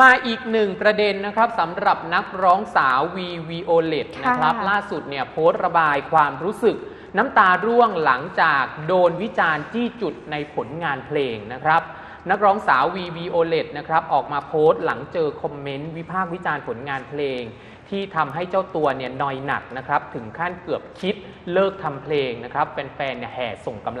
มาอีกหนึ่งประเด็นนะครับสำหรับนักร้องสาววีวีโอเลตค่ะนะครับล่าสุดเนี่ยโพสต์ระบายความรู้สึก น้ำตาร่วงหลังจากโดนวิจารณ์จี้จุดในผลงานเพลงนะครับ นักร้องสาววีวีโอเลตนะครับออกมาโพสต์หลังเจอคอมเมนต์วิพากษ์วิจารณ์ผลงานเพลง ที่ทำให้เจ้าตัวเนี่ยนอยหนักนะครับ ถึงขั้นเกือบคิดเลิกทำเพลงนะครับแฟนๆเนี่ยแห่ส่งกำ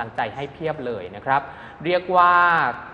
ลังใจให้เพียบเลยนะครับ เรียกว่า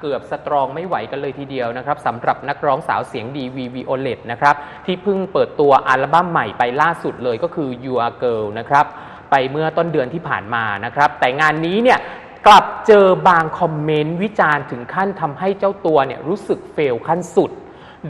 เกือบสตรองไม่ไหวกันเลยทีเดียวนะครับสำหรับนักร้องสาวเสียงดีวีวีโอเลตนะครับที่เพิ่งเปิดตัวอัลบั้มใหม่ไปล่าสุดเลยก็คือ You Are Girl นะครับไปเมื่อต้นเดือนที่ผ่านมานะครับ แต่งานนี้เนี่ยกลับเจอบางคอมเมนต์วิจารณ์ถึงขั้นทำให้เจ้าตัวเนี่ยรู้สึกเฟลขั้นสุด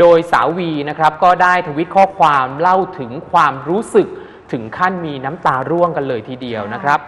โดยสาววีนะครับก็ได้ทวิตข้อความเล่าถึงความรู้สึกถึงขั้นมีน้ำตาร่วงกันเลยทีเดียวนะครับ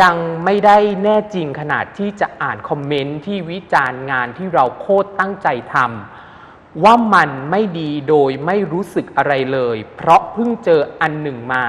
ยังไม่ได้แน่จริงขนาดที่จะอ่านคอมเมนต์ที่วิจารณ์งานที่เราโคตรตั้งใจทำว่ามันไม่ดีโดยไม่รู้สึกอะไรเลย เพราะเพิ่งเจออันหนึ่งมา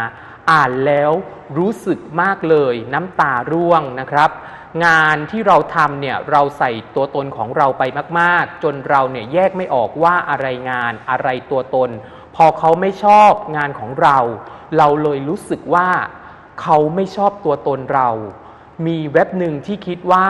อ่านแล้วรู้สึกมากเลยน้ำตาร่วงนะครับ งานที่เราทำเนี่ยเราใส่ตัวตนของเราไปมาก ๆ จนเราเนี่ยแยกไม่ออกว่าอะไรงานอะไรตัวตน พอเขาไม่ชอบงานของเรา เราเลยรู้สึกว่า เขาไม่ชอบตัวตนเรา มีเว็บหนึ่งที่คิดว่า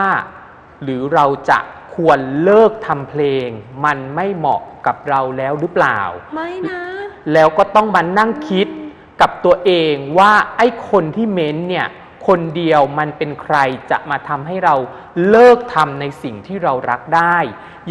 หรือเราจะควรเลิกทำเพลง มันไม่เหมาะกับเราแล้วหรือเปล่า ไม่นะ แล้วก็ต้องมานั่งคิด กับตัวเองว่าไอ้คนที่เม้นเนี่ยคนเดียวมันเป็นใครจะมาทำให้เราเลิกทำในสิ่งที่เรารักได้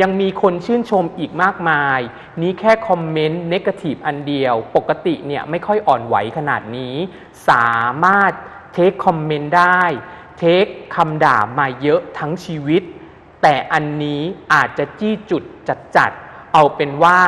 ยังมีคนชื่นชมอีกมากมาย นี้แค่คอมเมนต์เนกาทีฟอันเดียว ปกติเนี่ยไม่ค่อยอ่อนไหวขนาดนี้ สามารถเทคคอมเมนต์ได้ เทคคำด่ามาเยอะทั้งชีวิต แต่อันนี้อาจจะจี้จุดจัดจัด เอาเป็นว่า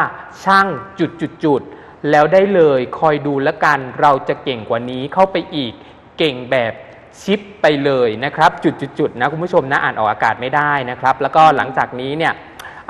ช่างจุดจุดจุดๆ แล้วได้เลยคอยดูแล้วกันเราจะเก่งกว่านี้เข้าไปอีก เก่งแบบชิปไปเลยนะครับจุดๆๆนะคุณผู้ชมนะอ่านออกอากาศไม่ได้นะครับ แล้วก็หลังจากนี้เนี่ย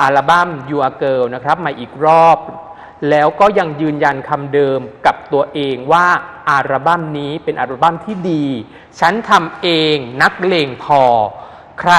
อัลบั้ม You Are Girl นะครับมาอีกรอบ แล้วก็ยังยืนยันคำเดิมกับตัวเองว่าอัลบั้มนี้เป็นอัลบั้มที่ดี ฉันทำเองนักเลงพอ ใคร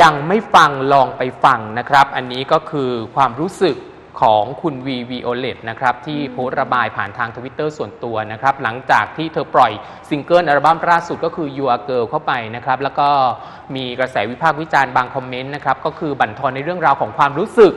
ยังไม่ฟังลองไปฟังนะครับ อันนี้ก็คือความรู้สึก ของคุณวีวีโอเลตนะครับที่โพสต์ระบายผ่านทางทวิตเตอร์ส่วนตัวนะครับหลังจากที่เธอปล่อยซิงเกิลอัลบั้มล่าสุดก็คือ You Are Girl เข้าไปนะครับแล้วก็มีกระแสวิพากษ์วิจารณ์บางคอมเมนต์นะครับก็คือบั่นทอนในเรื่องราวของความรู้สึก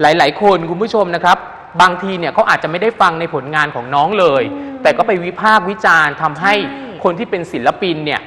หลาย ๆ คนคุณผู้ชมนะครับบางทีเนี่ยเขาอาจจะไม่ได้ฟังในผลงานของน้องเลยอืมแต่ก็ไปวิพากษ์วิจารณ์ทำให้ใช่คนที่เป็นศิลปินเนี่ย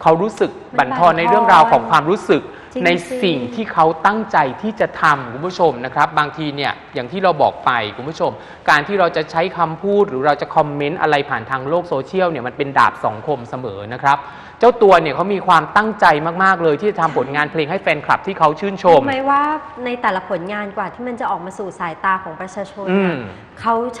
เขารู้สึกมันบั่นทอนในเรื่องราวของความรู้สึกจริงๆ ในสิ่งที่เขาตั้งใจที่จะทำคุณผู้ชมนะครับ บางทีเนี่ยอย่างที่เราบอกไปคุณผู้ชม การที่เราจะใช้คำพูดหรือเราจะคอมเมนต์อะไรผ่านทางโลกโซเชียลเนี่ยมันเป็นดาบสองคมเสมอนะครับ เจ้าตัวเนี่ยเขามีความตั้งใจมาก ๆ เลยที่จะทำผลงานเพลงให้แฟนคลับที่เขาชื่นชมรู้ไหมว่าในแต่ละผลงานกว่าที่มันจะออกมาสู่สายตาของประชาชนอืน่ะมเขาใ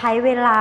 ช้เวลา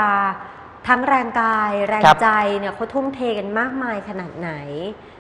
ทั้งแรงกาย แรงครับ ใจเนี่ยเขาทุ่มเทกันมากมายขนาดไหนอืม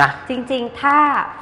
นะจริงๆ ถ้า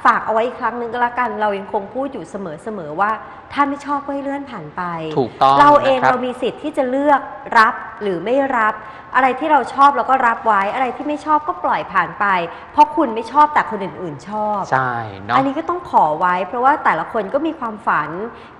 ฝากเอาไว้อีกครั้งหนึงก็แล้วกัน เรายังคงพูดอยู่เสมอๆว่า ถ้าไม่ชอบก็ให้เลื่อนผ่านไป ถูกต้องเราเองนะครับเรามีสิทธิ์ที่จะเลือกรับหรือไม่รับ อะไรที่เราชอบเราก็รับไว้อะไรที่ไม่ชอบก็ปล่อยผ่านไป เพราะคุณไม่ชอบแต่คนอื่นๆชอบใช่เนาะอันนี้ก็ต้องขอไว้ เพราะว่าแต่ละคนก็มีความฝัน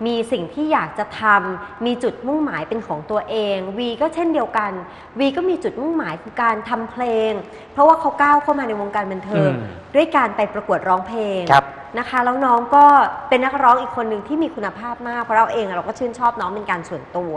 มีสิ่งที่อยากจะทำมีจุดมุ่งหมายเป็นของตัวเองวีก็เช่นเดียวกันวีก็มีจุดมุ่งหมายคือการทำเพลง เพราะว่าเขาก้าวเข้ามาในวงการบันเทิงอืมด้วยการไปประกวดร้องเพลงครับนะคะแล้วน้องก็เป็นนักร้องอีกคนหนึ่งที่มีคุณภาพมากเพราะเราเองเราก็ชื่นชอบน้องเป็นการส่วนตัว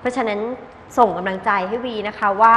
เพราะฉะนั้น ส่งกำลังใจให้วีนะคะว่า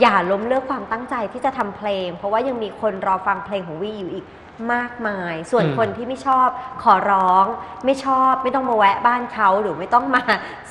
อย่าล้มเลิกความตั้งใจที่จะทำเพลง เพราะว่ายังมีคนรอฟังเพลงของวีอยู่อีกมากมาย ส่วนอืมคนที่ไม่ชอบขอร้อง ไม่ชอบไม่ต้องมาแวะบ้านเขาหรือไม่ต้องมา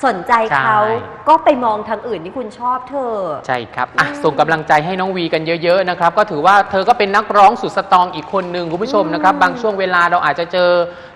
สนใจเขาใช่ ก็ไปมองทางอื่นที่คุณชอบเธอะ ใช่ครับอะอืมส่งกำลังใจให้น้องวีกันเยอะๆนะครับ ก็ถือว่าเธอก็เป็นนักร้องสุดสตรองอีกคนหนึ่งคุณผู้ชมนะครับอืมบางช่วงเวลาเราอาจจะเจอ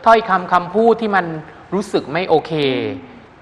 ถ้อยคำคำพูดที่มันรู้สึกไม่โอเค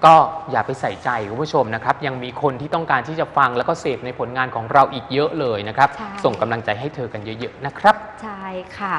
ก็อย่าไปใส่ใจคุณผู้ชมนะครับ ยังมีคนที่ต้องการที่จะฟังแล้วก็เสพในผลงานของเราอีกเยอะเลยนะครับ ใช่ ส่งกำลังใจให้เธอกันเยอะๆนะครับ ใช่ค่ะ